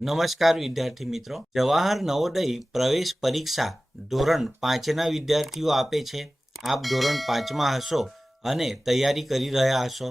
નમસ્કાર વિદ્યાર્થી મિત્રો. જવાહર નવોદય પ્રવેશ પરીક્ષા ધોરણ પાંચના વિદ્યાર્થીઓ આપે છે. આપ ધોરણ પાંચમાં હશો અને તૈયારી કરી રહ્યા હશો.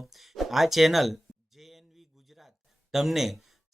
આ ચેનલ જેએનવી ગુજરાત તમને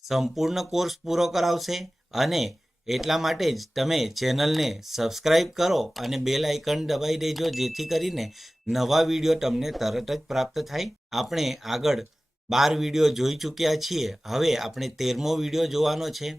સંપૂર્ણ કોર્સ પૂરો કરાવશે અને એટલા માટે જ તમે ચેનલને સબસ્ક્રાઇબ કરો અને બેલ આઇકન દબાવી દેજો જેથી કરીને નવા વીડિયો તમને તરત જ પ્રાપ્ત થાય. આપણે આગળ બાર વીડિયો જોઈ ચૂક્યા છીએ. હવે આપણે તેરમો વીડિયો જોવાનો છે.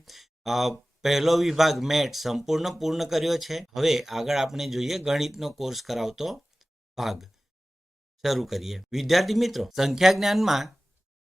પહેલો વિભાગ મેટ સંપૂર્ણ પૂર્ણ કર્યો છે. હવે આગળ આપણે જોઈએ ગણિતનો કોર્સ કરાવતો ભાગ. શરૂ કરીએ. વિદ્યાર્થી મિત્રો, સંખ્યા જ્ઞાનમાં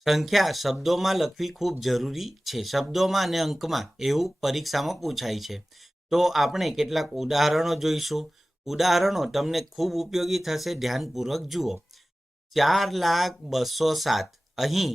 સંખ્યા શબ્દોમાં લખવી ખૂબ જરૂરી છે. શબ્દોમાં અને અંકમાં એવું પરીક્ષામાં પૂછાય છે. તો આપણે કેટલાક ઉદાહરણો જોઈશું. ઉદાહરણો તમને ખૂબ ઉપયોગી થશે. ધ્યાનપૂર્વક જુઓ. ચાર લાખ બસો સાત. અહીં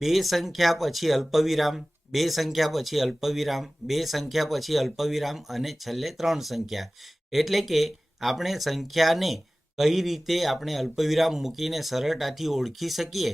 બે સંખ્યા પછી અલ્પવિરામ, બે સંખ્યા પછી અલ્પવિરામ, બે સંખ્યા પછી અલ્પવિરામ અને છેલ્લે ત્રણ સંખ્યા. એટલે કે આપણે સંખ્યાને કઈ રીતે આપણે અલ્પવિરામ મૂકીને સરળતાથી ઓળખી શકીએ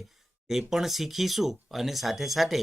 તે પણ શીખીશું અને સાથે સાથે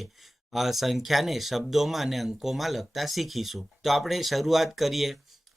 સંખ્યાને શબ્દોમાં અને અંકોમાં લખતા શીખીશું. તો આપણે શરૂઆત કરીએ.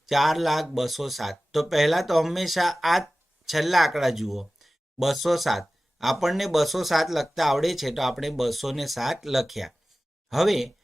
ચાર લાખ બસો સાત. તો પહેલાં તો હંમેશા આ છેલ્લા આંકડા જુઓ. બસો સાત. આપણને બસો સાત લખતા આવડે છે તો આપણે બસો ને સાત લખ્યા. હવે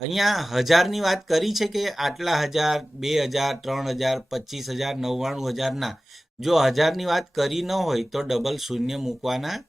અહીંયા હજારની વાત કરી છે કે આટલા હજાર, બે હજાર, ત્રણ હજાર, પચીસ હજાર, નવ્વાણું હજારના જો હજારની વાત કરી ન હોય તો ડબલ શૂન્ય મૂકવાના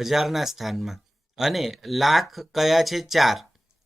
હજારના સ્થાનમાં. અને લાખ કયા છે? ચાર.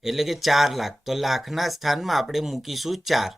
એટલે કે ચાર લાખ. તો લાખના સ્થાનમાં આપણે મૂકીશું ચાર.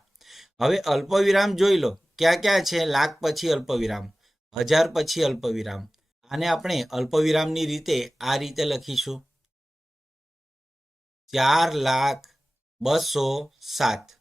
હવે અલ્પવિરામ જોઈ લો. ક્યાં ક્યાં છે? લાખ પછી અલ્પવિરામ. હજાર પછી અલ્પવિરામ. આને આપણે અલ્પવિરામની રીતે આ રીતે લખીશું. ચાર લાખ બસો સાત.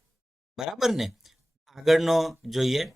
બરાબર ને? આગળનો જોઈએ.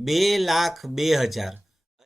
બે લાખ બે હજાર.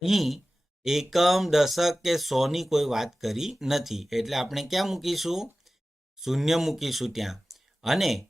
અહીં એકમ દશક કે સોની કોઈ વાત કરી નથી. એટલે આપણે ક્યાં મૂકીશું? શૂન્ય મૂકીશું ત્યાં. અને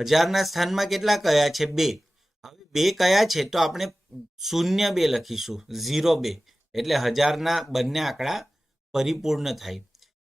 હજારના સ્થાનમાં કેટલા કયા છે? બે. હવે બે કયા છે તો આપણે શૂન્ય બે લખીશું. ઝીરો બે. એટલે હજારના બંને આંકડા પરિપૂર્ણ થાય.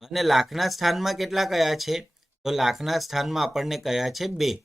અને લાખના સ્થાનમાં કેટલા કયા છે? તો લાખના સ્થાનમાં આપણને કયા છે? બે.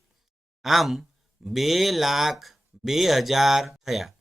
આમ બે લાખ બે હજાર થયા.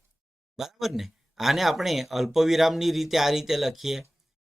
બરાબર ને? આને આપણે અલ્પવિરામની રીતે આ રીતે લખીએ.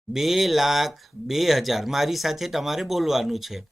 બે લાખ બે હજાર. મારી સાથે તમારે બોલવાનું છે.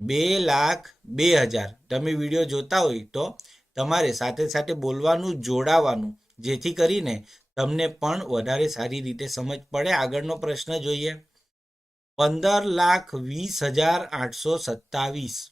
બે લાખ બે હજાર. તમે વીડિયો જોતા હોય તો તમારે સાથે સાથે બોલવાનું, જોડાવાનું, જેથી કરીને તમને પણ વધારે સારી રીતે સમજ પડે. આગળનો પ્રશ્ન જોઈએ. પંદર લાખ વીસ હજાર આઠસો સત્તાવીસ.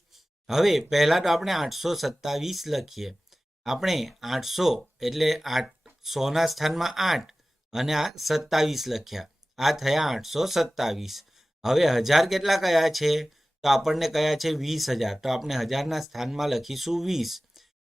હવે પહેલા તો આપણે આઠસો સત્તાવીસ લખીએ. આપણે આઠસો એટલે આઠ, સોના સ્થાનમાં આઠ અને આ સત્તાવીસ લખ્યા. આ થયા આઠસો સત્તાવીસ. હવે હજાર કેટલા કયા છે? તો આપણને કયા છે? વીસ હજાર. તો આપણે હજારના સ્થાનમાં લખીશું વીસ.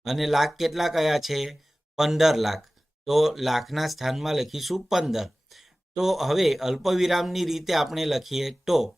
અને લાખ કેટલા કયા છે? પંદર લાખ. તો લાખના સ્થાનમાં લખીશું પંદર. તો હવે અલ્પવિરામની રીતે આપણે લખીએ તો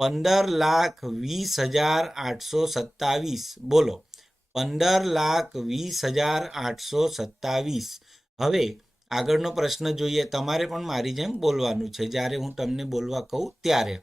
પંદર લાખ વીસ હજાર આઠસો સત્તાવીસ. બોલો, પંદર લાખ વીસ હજાર આઠસો સત્તાવીસ. હવે આગળનો પ્રશ્ન જોઈએ, તમારે પણ મારી જેમ બોલવાનું છે, જ્યારે હું તમને બોલવા કહું ત્યારે.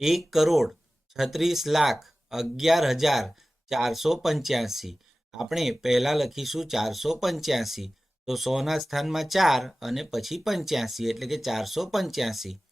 એક કરોડ છત્રીસ લાખ અગિયાર હજાર ચારસો પંચ્યાસી. આપણે પહેલા લખીશું ચારસો પંચ્યાસી. તો સોના સ્થાનમાં ચાર અને પછી પંચ્યાસી, એટલે કે ચારસો પંચ્યાસી.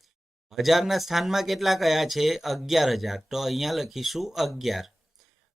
હજારના સ્થાનમાં કેટલા કયા છે? અગિયાર હજાર. તો અહીંયા લખીશું અગિયાર.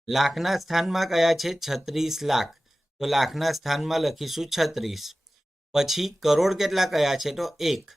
લાખના સ્થાનમાં કયા છે? છત્રીસ લાખ. તો લાખના સ્થાનમાં લખીશું છત્રીસ. પછી કરોડ કેટલા કયા છે? તો એક.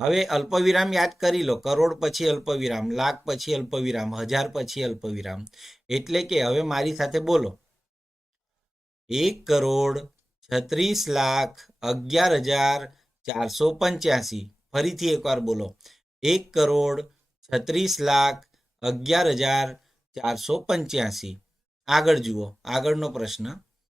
હવે અલ્પવિરામ યાદ કરી લો. કરોડ પછી અલ્પવિરામ, લાખ પછી અલ્પવિરામ, હજાર પછી અલ્પવિરામ. એટલે કે હવે મારી સાથે બોલો. એક કરોડ છત્રીસ લાખ અગિયાર હજાર ચારસો પંચ્યાસી. ફરીથી એકવાર બોલો. એક કરોડ છત્રીસ લાખ અગિયાર હજાર ચારસો પંચ્યાસી. આગળ જુઓ. આગળનો પ્રશ્ન.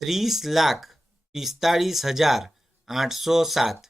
ત્રીસ લાખ પિસ્તાળીસ હજાર આઠસો સાત.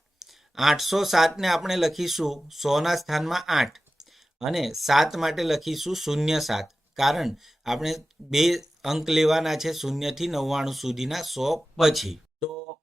આઠસો સાતને આપણે લખીશું સોના સ્થાનમાં આઠ અને સાત માટે લખીશું શૂન્ય સાત. કારણ આપણે બે અંક લેવાના છે શૂન્યથી નવ્વાણું સુધીના સો પછી. તો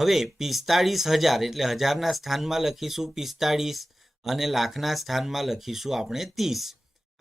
હવે પિસ્તાળીસ હજાર એટલે હજારના સ્થાનમાં લખીશું પિસ્તાળીસ અને લાખના સ્થાનમાં લખીશું આપણે ત્રીસ.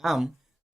આમ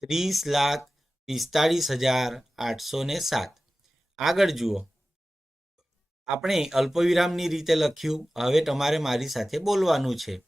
ત્રીસ લાખ પિસ્તાળીસ હજાર આઠસો ને સાત. આગળ જુઓ. આપણે અલ્પવિરામની રીતે લખ્યું. હવે તમારે મારી સાથે બોલવાનું છે.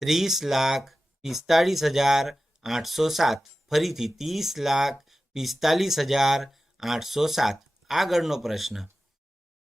ત્રીસ લાખ પિસ્તાળીસ હજાર આઠસો સાત. ફરીથી ત્રીસ લાખ પિસ્તાલીસ હજાર આઠસો સાત? આગળનો પ્રશ્ન.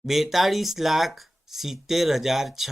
બેતાળીસ લાખ સિત્તેર હજાર છ.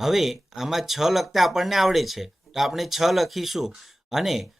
હવે આમાં છ લખતા આપણને આવડે છે. તો આપણે છ લખીશું. અને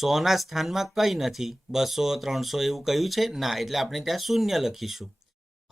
સોના સ્થાનમાં કંઈ નથી. બસો, ત્રણસો એવું કહ્યું છે? ના, એટલે આપણે ત્યાં શૂન્ય લખીશું.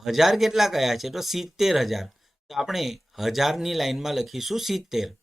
હજાર કેટલા કયા છે? તો સિત્તેર હજાર. તો આપણે હજારની લાઈનમાં લખીશું સિત્તેર.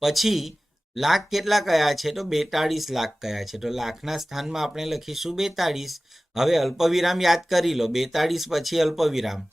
પછી લાખ કેટલા કયા છે? તો બેતાળીસ લાખ કયા છે? તો લાખના સ્થાનમાં આપણે લખીશું બેતાળીસ. હવે અલ્પવિરામ યાદ કરી લો. બેતાળીસ પછી અલ્પવિરામ.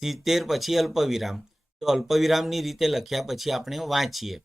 સિત્તેર પછી અલ્પવિરામ. તો અલ્પવિરામની રીતે લખ્યા પછી આપણે વાંચીએ.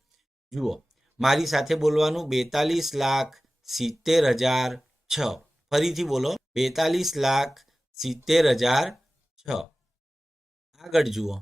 જુઓ. મારી સાથે બોલવાનું બેતાલીસ લાખ સિત્તેર હજાર છ. ફરીથી બોલો. બેતાલીસ લાખ સિત્તેર હજાર છ. આગળ જુઓ.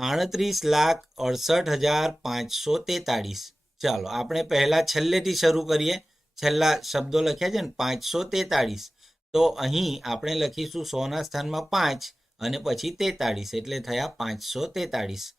આડત્રીસ લાખ અડસઠ હજાર પાંચસો તેતાળીસ. ચાલો, આપણે પહેલા છેલ્લેથી શરૂ કરીએ. છેલ્લા શબ્દો લખ્યા છે ને, પાંચસો તેતાળીસ. તો અહીં આપણે લખીશું સોના સ્થાનમાં પાંચ અને પછી તેતાળીસ, એટલે થયા પાંચસો તેતાળીસ.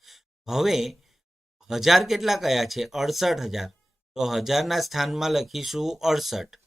હવે, હજાર કેટલા કયા છે? અડસઠ હજાર. તો હજારના સ્થાનમાં લખીશું અડસઠ.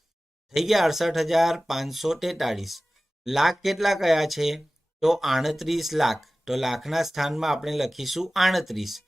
થઈ ગયા અડસઠ હજાર પાંચસો તેતાળીસ. લાખ કેટલા કયા છે? તો આડત્રીસ લાખ. તો લાખના સ્થાનમાં આપણે લખીશું આડત્રીસ.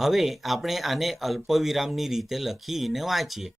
હવે આપણે આને અલ્પવિરામની રીતે લખીને વાંચીએ.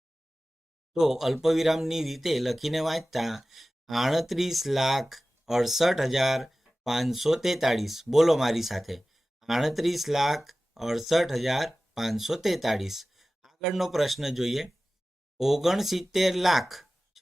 તો અલ્પવિરામની રીતે લખીને વાંચતા આડત્રીસ લાખ અડસઠ હજાર પાંચસો તેતાળીસ. બોલો મારી સાથે. આડત્રીસ લાખ અડસઠ હજાર પાંચસો તેતાળીસ. આગળનો પ્રશ્ન જોઈએ. ઓગણસિત્તેર લાખ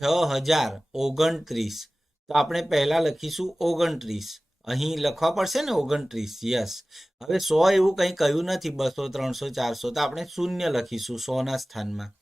છ હજાર ઓગણત્રીસ. તો આપણે પહેલા લખીશું ઓગણત્રીસ. અહીં લખવા પડશે ને ઓગણત્રીસ, યસ. હવે સો એવું કંઈ કહ્યું નથી, બસો, ત્રણસો, ચારસો, તો આપણે શૂન્ય લખીશું સોના સ્થાનમાં.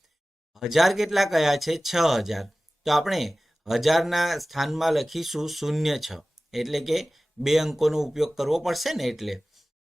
હજાર કેટલા કયા છે? છ હજાર. તો આપણે હજારના સ્થાનમાં લખીશું શૂન્ય છ. એટલે કે બે અંકોનો ઉપયોગ કરવો પડશે ને એટલે.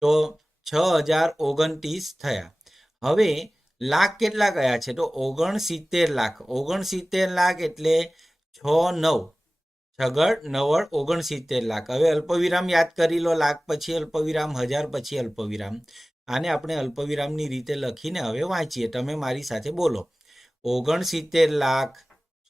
તો છ હજાર ઓગણત્રીસ થયા. હવે લાખ કેટલા કયા છે? તો ઓગણસિત્તેર લાખ. ઓગણસિત્તેર લાખ એટલે છ, નવ. છગડ નવળ, ઓગણસિત્તેર લાખ. હવે અલ્પવિરામ યાદ કરી લો, લાખ પછી અલ્પવિરામ, હજાર પછી અલ્પવિરામ. આને આપણે અલ્પવિરામની રીતે લખીને હવે વાંચીએ. તમે મારી સાથે બોલો. ઓગણસિત્તેર લાખ,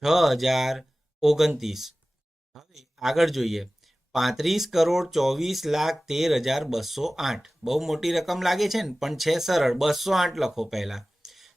છ હજાર, ઓગણત્રીસ. હવે આગળ જોઈએ. પાંત્રીસ કરોડ, ચોવીસ લાખ, તેર હજાર, બસો આઠ. બહુ મોટી રકમ લાગે છે ને? પણ છે સરળ. બસો આઠ લખો પહેલા.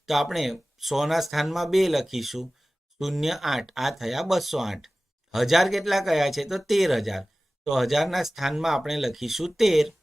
તો આપણે સોના સ્થાનમાં બે લખીશું. શૂન્ય આઠ. આ થયા બસો આઠ. હજાર કેટલા કયા છે? તો તેર હજાર. તો હજારના સ્થાનમાં આપણે લખીશું તેર.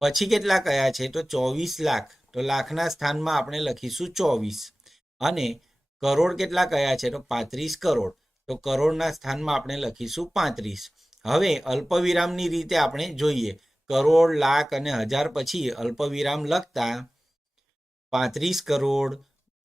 પછી કેટલા કયા છે? તો ચોવીસ લાખ. તો લાખના સ્થાનમાં આપણે લખીશું ચોવીસ. અને કરોડ કેટલા કયા છે? તો પાંત્રીસ કરોડ. તો કરોડના સ્થાનમાં આપણે લખીશું પાંત્રીસ. હવે અલ્પવિરામની રીતે આપણે જોઈએ. કરોડ, લાખ અને હજાર પછી અલ્પવિરામ લખતા પાંત્રીસ કરોડ,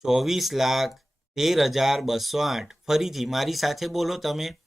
ચોવીસ લાખ, તેર હજાર, બસો આઠ. ફરીથી મારી સાથે બોલો તમે.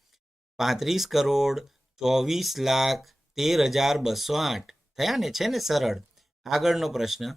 પાંત્રીસ કરોડ, ચોવીસ લાખ, તેર હજાર બસો આઠ. થયા ને? છે ને? સરળ. આગળનો પ્રશ્ન.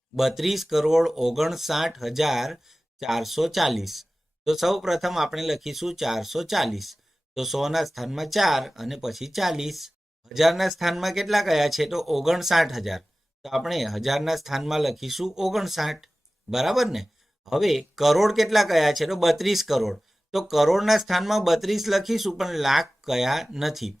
બત્રીસ કરોડ, ઓગણસાઠ હજાર, ચારસો ચાલીસ. તો સૌ પ્રથમ આપણે લખીશું ચારસો ચાલીસ. તો સોના સ્થાનમાં ચાર અને પછી ચાલીસ. હજારના સ્થાનમાં કેટલા કયા છે? તો ઓગણસાઠ હજાર. તો આપણે હજારના સ્થાનમાં લખીશું ઓગણસાઠ. બરાબર ને? હવે કરોડ કેટલા કયા છે? તો બત્રીસ કરોડ. તો કરોડના સ્થાનમાં બત્રીસ લખીશું, પણ લાખ કયા નથી.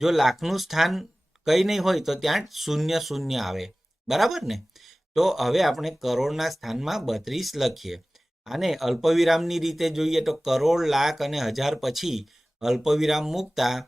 જો લાખનું સ્થાન કંઈ નહીં હોય, તો ત્યાં શૂન્ય શૂન્ય આવે. બરાબર ને? તો હવે આપણે કરોડના સ્થાનમાં બત્રીસ લખીએ. આને અલ્પવિરામની રીતે જોઈએ તો કરોડ, લાખ અને હજાર પછી અલ્પવિરામ મૂકતા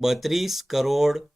બત્રીસ કરોડ,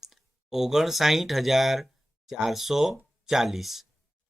ઓગણસાઠ હજાર ચારસો ચાલીસ.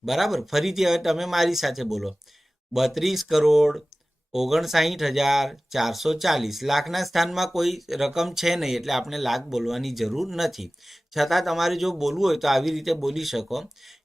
બરાબર? ફરીથી હવે તમે મારી સાથે બોલો. બત્રીસ કરોડ ઓગણસાઠ હજાર ચારસો ચાલીસ લાખના સ્થાનમાં કોઈ રકમ છે નહીં એટલે આપણે લાખ બોલવાની જરૂર નથી. છતાં તમારે જો બોલવું હોય તો આવી રીતે બોલી શકો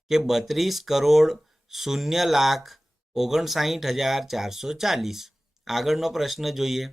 કે બત્રીસ કરોડ શૂન્ય લાખ ઓગણસાઠ હજાર ચારસો ચાલીસ. આગળનો પ્રશ્ન જોઈએ.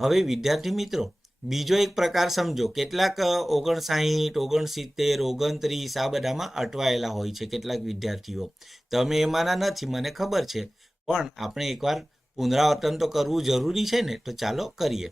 હવે વિદ્યાર્થી મિત્રો, બીજો એક પ્રકાર સમજો. કેટલાક ઓગણસાઠ, ઓગણસિત્તેર, ઓગણત્રીસ આ બધામાં અટવાયેલા હોય છે કેટલાક વિદ્યાર્થીઓ. તમે એમાંના નથી, મને ખબર છે. પણ આપણે એકવાર પુનરાવર્તન તો કરવું જરૂરી છે ને, તો ચાલો કરીએ.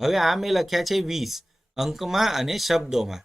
હવે આ મેં લખ્યા છે વીસ અંકમાં અને શબ્દોમાં.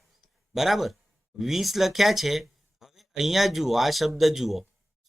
બરાબર? વીસ લખ્યા છે. હવે અહીંયા જુઓ, આ શબ્દ જુઓ.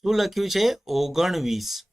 શું લખ્યું છે? ઓગણવીસ.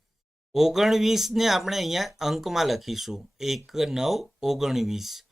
ઓગણવીસને આપણે અહીંયા અંકમાં લખીશું. એક, નવ, ઓગણવીસ.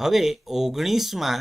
હવે ઓગણીસમાં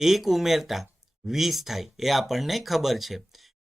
એક ઉમેરતા વીસ થાય, એ આપણને ખબર છે.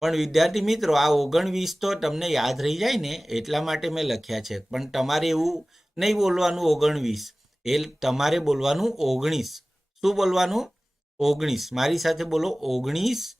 પણ વિદ્યાર્થી મિત્રો, આ ઓગણવીસ તો તમને યાદ રહી જાય ને, એટલા માટે મેં લખ્યા છે. પણ તમારે એવું નહીં બોલવાનું ઓગણવીસ. એ તમારે બોલવાનું ઓગણીસ. શું બોલવાનું? ઓગણીસ. મારી સાથે બોલો ઓગણીસ,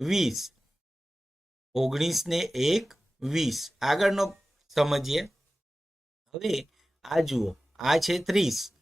વીસ. ઓગણીસ ને એક, વીસ. આગળનો સમજીએ. હવે આ જુઓ. આ છે ત્રીસ.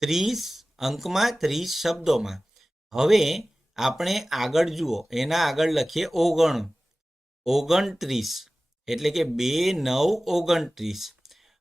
ત્રીસ અંકમાં ત્રીસ શબ્દોમાં. હવે આપણે આગળ જુઓ, એના આગળ લખીએ ઓગણ, ઓગણત્રીસ, એટલે કે બે નવ ઓગણત્રીસ.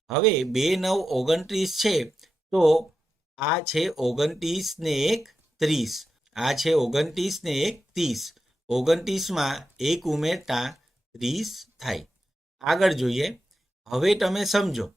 હવે બે નવ ઓગણત્રીસ છે, તો આ છે ઓગણત્રીસ ને એક ત્રીસ. આ છે ઓગણત્રીસ ને એક ત્રીસ. ઓગણત્રીસમાં એક ઉમેરતા ત્રીસ થાય. આગળ જોઈએ. હવે તમે સમજો.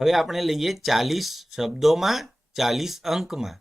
હવે આપણે લઈએ ચાલીસ શબ્દોમાં, ચાલીસ અંકમાં.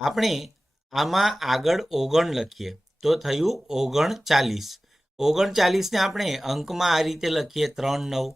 આપણે આમાં આગળ ઓગણ લખીએ. તો થયું ઓગણ ચાલીસ. ઓગણ ચાલીસને આપણે અંકમાં આ રીતે લખીએ ત્રણ નવ.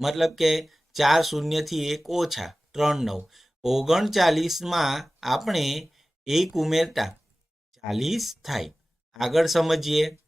મતલબ કે ચાર શૂન્યથી એક ઓછા ત્રણ નવ. ઓગણ ચાલીસમાં આપણે એક ઉમેરતા ચાલીસ થાય. આગળ સમજીએ.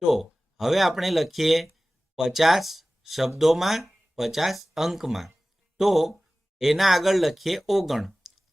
તો હવે આપણે લખીએ પચાસ શબ્દોમાં, પચાસ અંકમાં. તો એના આગળ લખીએ ઓગણ.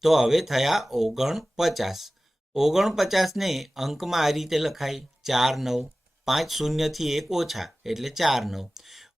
તો હવે થયા ઓગણ પચાસ. ઓગણ પચાસને અંકમાં આ રીતે લખાય. ચાર નવ, પાંચ શૂન્યથી એક ઓછા, એટલે ચાર નવ.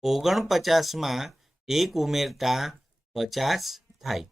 ઓગણપચાસમાં એક ઉમેરતા પચાસ થાય.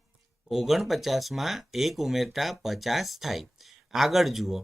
ઓગણપચાસમાં એક ઉમેરતા પચાસ થાય. આગળ જુઓ.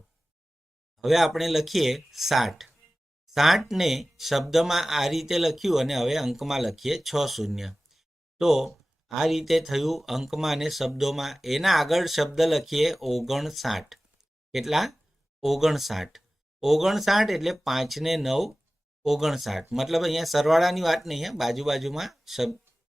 હવે આપણે લખીએ સાઠ. સાઠને શબ્દમાં આ રીતે લખ્યું અને હવે અંકમાં લખીએ છ શૂન્ય. તો આ રીતે થયું અંકમાં અને શબ્દોમાં. એના આગળ શબ્દ લખીએ ઓગણસાઠ. કેટલા? ઓગણસાઠ. ઓગણસાઠ એટલે પાંચ ને નવ, ઓગણસાઠ. મતલબ અહીંયા સરવાળાની વાત નહીં અહીંયા બાજુ બાજુમાં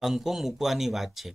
અંકો મૂકવાની વાત છે.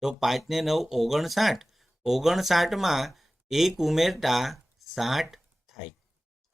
તો પાંચ ને નવ, ઓગણસાઠ. ઓગણસાઠમાં એક ઉમેરતા સાઠ થાય.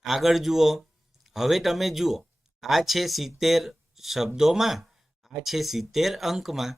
આગળ જુઓ. હવે તમે જુઓ. આ છે સિત્તેર શબ્દોમાં, આ છે સિત્તેર અંકમાં.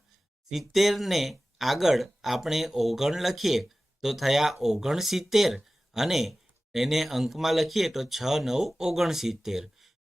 સિત્તેરને આગળ આપણે ઓગણ લખીએ તો થયા ઓગણસિત્તેર. અને એને અંકમાં લખીએ તો છ, નવ, ઓગણસિત્તેર.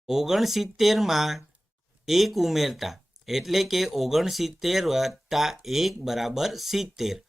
ઓગણસિત્તેરમાં એક ઉમેરતા એટલે કે ઓગણસિત્તેર વત્તા એક બરાબર સિત્તેર.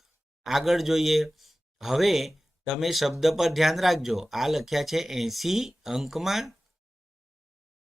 આગળ જોઈએ. હવે તમે શબ્દ પર ધ્યાન રાખજો. આ લખ્યા છે એસી અંકમાં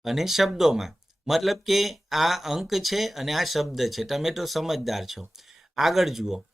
અને શબ્દોમાં. મતલબ કે આ અંક છે અને આ શબ્દ છે. તમે તો સમજદાર છો. આગળ જુઓ.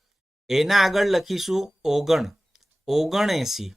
એના આગળ લખીશું ઓગણ. ઓગણએસી.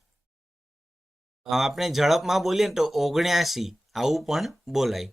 આપણે ઝડપમાં બોલીએ તો ઓગણ્યાસી, આવું પણ બોલાય.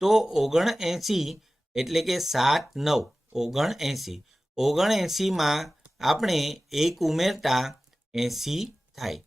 તો ઓગણ એંસી એટલે કે સાત નવ ઓગણ એંસી ઓગણ એંસીમાં આપણે એક ઉમેરતા એસી થાય.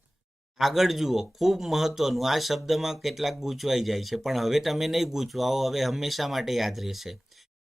આગળ જુઓ, ખૂબ મહત્વનું. આ શબ્દમાં કેટલાક ગૂંચવાઈ જાય છે, પણ હવે તમે નહીં ગૂંચવાઓ, હવે હંમેશા માટે યાદ રહેશે.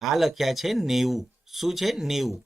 આ લખ્યા છે નેવું. શું છે નેવું?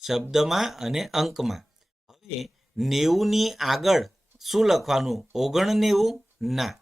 શબ્દમાં અને અંકમાં. હવે નેવુંની આગળ શું લખવાનું? ઓગણ નેવું ના.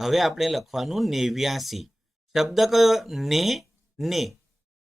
હવે આપણે લખવાનું નેવ્યાસી. શબ્દ કયો? ને ને.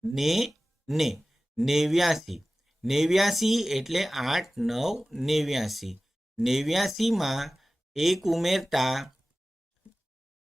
ને ને. નેવ્યાસી. નેવ્યાસી એટલે આઠ, નવ, નેવ્યાસી. નેવ્યાસીમાં એક ઉમેરતા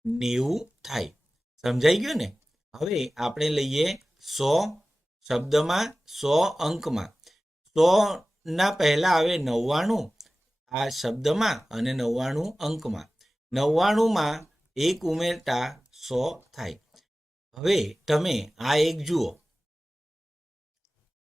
નેવું થાય. સમજાઈ ગયું ને? હવે આપણે લઈએ સો શબ્દમાં, સો અંકમાં. સો ના પહેલા આવે નવ્વાણું. આ શબ્દમાં અને નવ્વાણું અંકમાં. નવ્વાણુંમાં એક ઉમેરતા સો થાય. હવે તમે આ એક જુઓ.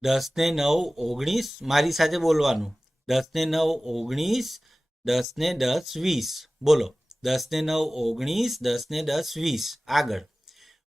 દસ ને નવ ઓગણીસ, મારી સાથે બોલવાનું. દસ ને નવ ઓગણીસ, દસ ને દસ વીસ. બોલો. દસ ને નવ ઓગણીસ, દસ ને દસ વીસ. આગળ.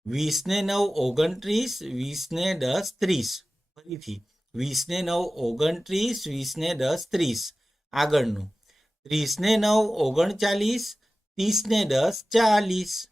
વીસ ને નવ ઓગણત્રીસ, વીસ ને દસ ત્રીસ. ફરીથી. વીસ ને નવ ઓગણત્રીસ, વીસ ને દસ ત્રીસ. આગળનું. ત્રીસ ને નવ, ઓગણચાલીસ. ત્રીસ ને દસ, ચાલીસ.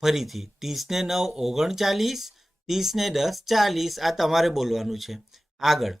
ફરીથી ત્રીસ ને નવ, ઓગણચાલીસ. ત્રીસ ને દસ, ચાલીસ. આ તમારે બોલવાનું છે. આગળ.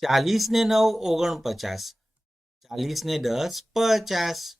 ચાલીસ ને નવ, ઓગણપચાસ. ચાલીસ ને દસ, પચાસ.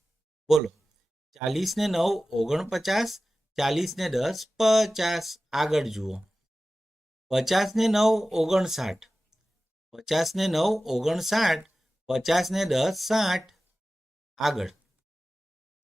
બોલો. ચાલીસ ને નવ, ઓગણપચાસ. ચાલીસ ને દસ, પચાસ. આગળ જુઓ. પચાસ ને નવ, ઓગણસાઠ. પચાસ ને નવ, ઓગણસાઠ. પચાસ ને દસ સાઠ. આગળ.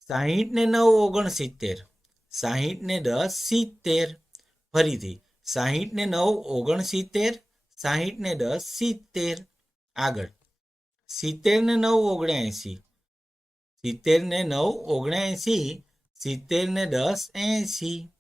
સાહીઠ ને નવ ઓગણસિત્તેર સાહીઠ ને દસ સિત્તેર. ફરીથી. સાહીઠ ને નવ ઓગણસિત્તેર સાહીઠ ને દસ સિત્તેર. આગળ. સિત્તેર ને નવ ઓગણએંસી સિત્તેર ને નવ ઓગણએંસી સિત્તેર ને દસ એંસી.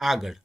આગળ.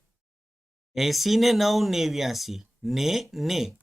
એંસી ને નવ નેવ્યાસી. ને ને.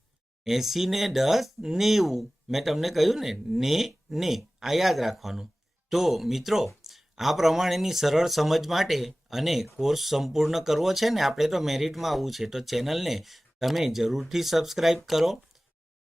એંસી ને દસ નેવું. મેં તમને કહ્યું ને ને ને. આ યાદ રાખવાનું. તો મિત્રો, આ પ્રમાણેની સરળ સમજ માટે અને કોર્સ સંપૂર્ણ કરવો છે ને, આપણે તો મેરિટમાં આવવું છે. તો ચેનલને તમે જરૂરથી સબસ્ક્રાઈબ કરો.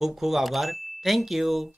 ખૂબ ખૂબ આભાર. Thank you.